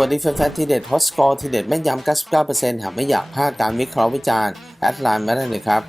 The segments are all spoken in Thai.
วัสดีแฟนๆทีเด็ดฮอตสกอร์ทีเด็ดแม่นยำ 99%หากไม่อยากพลาดการวิเคราะห์วิจารณ์แอดไลน์มาได้เลยครับ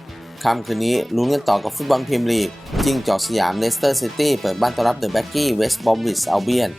ค่ำคืนนี้ลุ้นกันต่อกับฟุตบอลพรีเมียร์ลีกจิงจอกสยามเลสเตอร์ซิตี้เปิดบ้านต้อนรับเดอะแบ็กกี้เวสต์บอมวิชอัลเบียน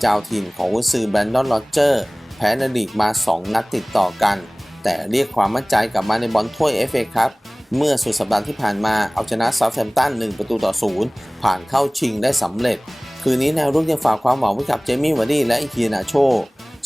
เจ้าถิ่นของวุนซือแบรนดอนโรเจอร์แพ้ในลีกมา 2 นัดติดต่อกัน แต่เรียกความมั่นใจกลับมาในบอลถ้วย FA ครับเมื่อสุดสัปดาห์ที่ผ่านมาเอาชนะเซาท์แฮมป์ตัน1ประตูต่อ0ผ่านเข้าชิงได้สำเร็จคืนนี้แนวรุกยังฝากความหวังไว้กับเจมี่วาร์ดี้และอิคีนาโช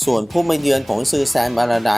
ส่วนผู้มาเยือนของซือแซมบาราได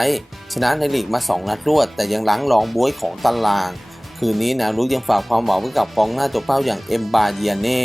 ชนะในลีกมา 2 นัดรวด แต่ยังล้างรองบวยของตาราง คืนนี้แนวรุกยังฝากความหวังไว้กับกองหน้าตัวเป้าอย่างเอ็มบาเดียเน่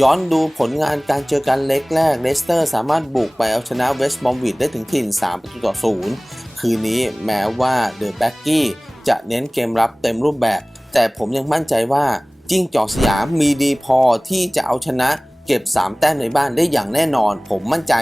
ย้อนดูผลงานการเจอกันเล็กแรกเลสเตอร์สามารถบุกไปเอาชนะเวสต์บอมวิดได้ถึงถิ่น3ประตูต่อ0คืนนี้แม้ว่าเดอะแบ็กกี้จะเน้นเกมรับเต็มรูปแบบ แต่ผมยังมั่นใจว่าจิ้งจอกสยามมีดีพอที่จะเอาชนะเก็บ 3 แต้มในบ้านได้อย่างแน่นอน ผมมั่นใจ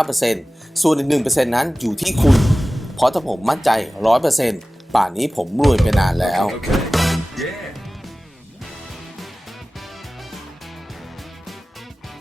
99% ส่วนอีก1%นั้นอยู่ที่คุณ เพราะถ้าผมมั่นใจ 100%ป่านนี้ผมรวยไปนานแล้ว Okay. Yeah.